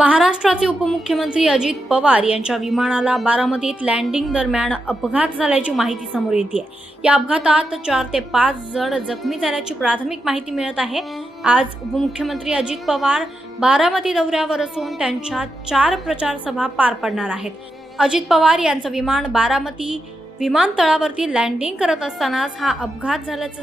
महाराष्ट्राचे उपमुख्यमंत्री अजित पवार यांच्या विमानाला बारामतीत लँडिंग दरम्यान अपघात झाल्याची माहिती समोर येते या अपघातात चार ते पाच जण जखमी झाल्याची प्राथमिक माहिती मिळत आहे. आज उपमुख्यमंत्री अजित पवार बारामती दौऱ्यावर असून त्यांच्या चार प्रचार सभा पार पडणार आहेत. अजित पवार यांचं विमान बारामती विमानतळावरती लँडिंग करत असतानाच हा अपघात झाल्याचं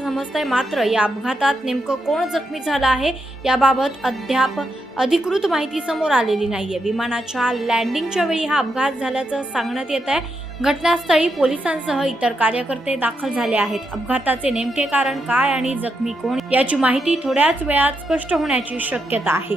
समजतंय. मात्र या अपघातात नेमकं कोण जखमी झालं आहे याबाबत अद्याप अधिकृत माहिती समोर आलेली नाहीये. विमानाच्या लँडिंगच्या वेळी हा अपघात झाल्याचं सांगण्यात येत आहे घटनास्थळी पोलिसांसह इतर कार्यकर्ते दाखल झाले आहेत. अपघाताचे नेमके कारण काय आणि जखमी कोण याची माहिती थोड्याच वेळात स्पष्ट होण्याची शक्यता आहे.